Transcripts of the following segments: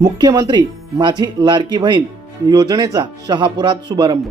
मुख्यमंत्री माझी लाडकी बहीण योजनेचा शहापुरात शुभारंभ.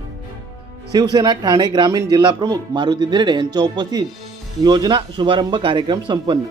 शिवसेना ठाणे ग्रामीण जिल्हा प्रमुख मारुती धिरडे यांच्या उपस्थितीत योजना शुभारंभ कार्यक्रम संपन्न.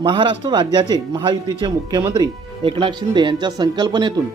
महाराष्ट्र राज्याचे महायुतीचे मुख्यमंत्री एकनाथ शिंदे यांच्या संकल्पनेतून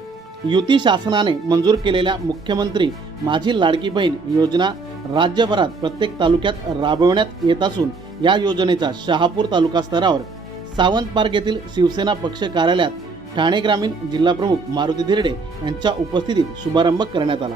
युती शासनाने मंजूर केलेल्या मुख्यमंत्री माझी लाडकी बहीण योजना राज्यभरात प्रत्येक तालुक्यात राबवण्यात येत असून या योजनेचा शहापूर तालुका स्तरावर सावंतपार्ग येथील शिवसेना पक्ष कार्यालयात ठाणे ग्रामीण जिल्हा प्रमुख मारुती धिरडे यांच्या उपस्थितीत शुभारंभ करण्यात आला.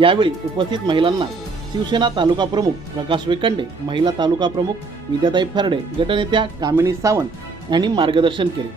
यावेळी उपस्थित महिलांना शिवसेना तालुका प्रमुख प्रकाश वेकंडे महिला तालुका प्रमुख विद्याताई फरडे गटनेत्या कामिनी सावंत यांनी मार्गदर्शन केले.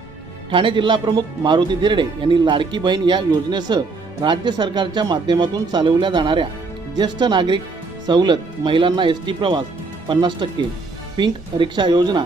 ठाणे जिल्हा प्रमुख मारुती धिरडे यांनी लाडकी बहीण या योजनेसह राज्य सरकारच्या माध्यमातून चालवल्या जाणाऱ्या ज्येष्ठ नागरिक सवलत महिलांना एस टी प्रवास पन्नास टक्के पिंक रिक्षा योजना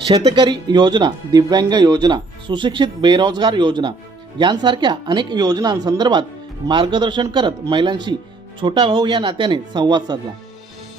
शेतकरी योजना दिव्यांग योजना सुशिक्षित बेरोजगार योजना यांसारख्या अनेक योजनांसंदर्भात मार्गदर्शन करत महिलांशी छोटा भाऊ या नात्याने संवाद साधला.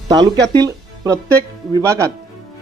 तालुक्यातील प्रत्येक विभागात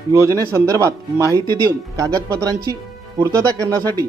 योजनेसंदर्भात माहिती देऊन कागदपत्रांची पूर्तता करण्यासाठी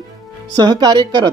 सहकार्य करत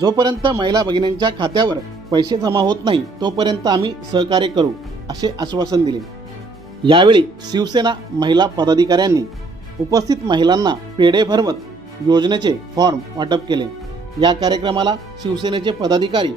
जोपर्यंत महिला भगिनींच्या खात्यावर पैसे जमा होत नाही तोपर्यंत आम्ही सहकार्य करू असे आश्वासन दिले. यावेळी शिवसेना महिला पदाधिकाऱ्यांनी उपस्थित महिलांना पेढे भरवत योजनेचे फॉर्म वाटप केले. या कार्यक्रमाला शिवसेनेचे पदाधिकारी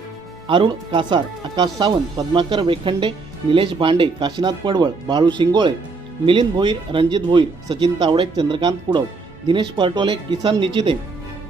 अरुण कासार आकाश सावंत पद्माकर वेखंडे निलेश भांडे काशीनाथ पडवळ बाळू शिंगोळे मिलिंद भोईर रणजित भोईर सचिन तावडे चंद्रकांत कुडव दिनेश परटोले किसन निचिते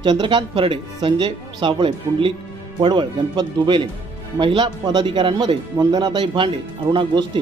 चंद्रकांत फरडे संजय सावळे पुंडलिक पडवळ गणपत दुबेले. महिला पदाधिकाऱ्यांमध्ये वंदनाताई भांडे अरुणा गोष्टी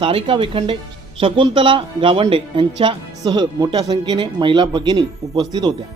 सारिका वेखंडे शकुंतला गावंडे यांच्यासह मोठ्या संख्येने महिला भगिनी उपस्थित होत्या.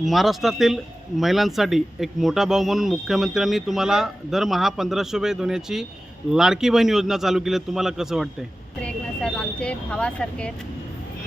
महाराष्ट्रातील महिलांसाठी एक मोठा भाऊ म्हणून मुख्यमंत्र्यांनी तुम्हाला दरमहा पंधराशे रुपये देण्याची लाडकी बहीण योजना चालू केली. तुम्हाला कसं वाटतंय? एकनाथ साहेब आमचे भावासारखे आहेत.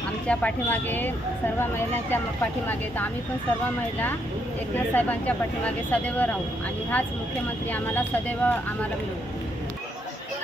आमच्या पाठीमागे सर्व महिलांच्या पाठीमागे तर आम्ही पण सर्व महिला एकनाथ साहेबांच्या पाठीमागे सदैव राहू आणि हाच मुख्यमंत्री आम्हाला सदैव आम्हाला मिळू.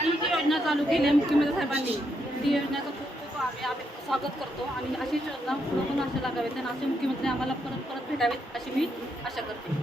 ही जी योजना चालू केली आहे मुख्यमंत्री साहेबांनी ती योजनेचं खूप खूप आम्ही आम्ही स्वागत करतो आणि अशीच योजना पुढं पण अशा लागावेत आणि असे मुख्यमंत्री आम्हाला परत परत भेटावेत अशी मी आशा करते.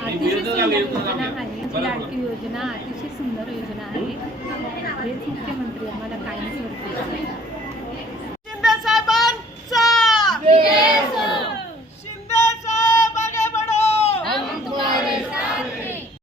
अतिशय सुंदर योजना आहे लाडकी योजना अतिशय सुंदर योजना आहे. हेच मुख्यमंत्री आम्हाला कायम